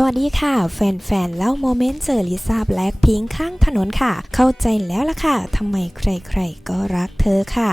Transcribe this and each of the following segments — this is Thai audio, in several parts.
สวัสดีค่ะ แฟนๆเล่าโมเมนต์เจอลิซ่าแบล็คพิงข้างถนนค่ะ เข้าใจแล้วล่ะค่ะทำไมใครๆก็รักเธอค่ะ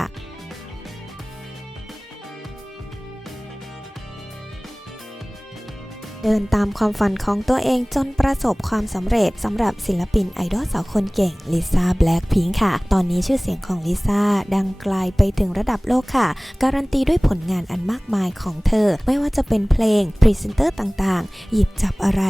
เดินตามความฝันของตัวเองจนประสบความสำเร็จสำหรับศิลปินไอดอลสาวคนเก่งลิซ่าแบล็กพิงค์ค่ะ ตอนนี้ชื่อเสียงของลิซ่าดังไกลไปถึงระดับโลกค่ะ การันตีด้วยผลงานอันมากมายของเธอ ไม่ว่าจะเป็นเพลง พรีเซนเตอร์ต่างๆ หยิบจับอะไร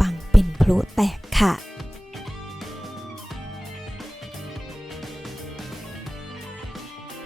ปังเป็นพลุแตกค่ะ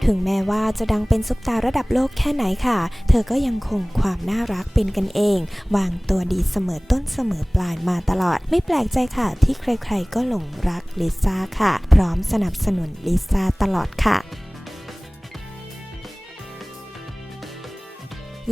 ถึงแม้ว่าจะดังเป็นซุปตาระดับโลกแค่ไหนค่ะ เธอก็ยังคงความน่ารักเป็นกันเอง วางตัวดีเสมอต้นเสมอปลายมาตลอด ไม่แปลกใจค่ะ ที่ใครๆก็หลงรักลิซ่าค่ะ พร้อมสนับสนุนลิซ่าตลอดค่ะ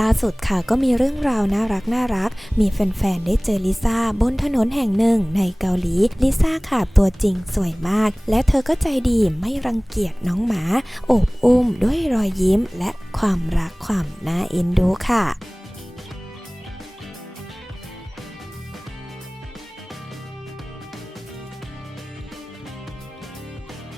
ล่าสุดค่ะก็มีเรื่องราวน่ารักน่ารัก มีแฟนๆ ได้เจอลิซ่าบนถนนแห่งหนึ่งในเกาหลี ลิซ่าค่ะตัวจริงสวยมาก และเธอก็ใจดีไม่รังเกียจน้องหมาโอบอุ้มด้วยรอยยิ้มและความรักความน่าเอ็นดูค่ะ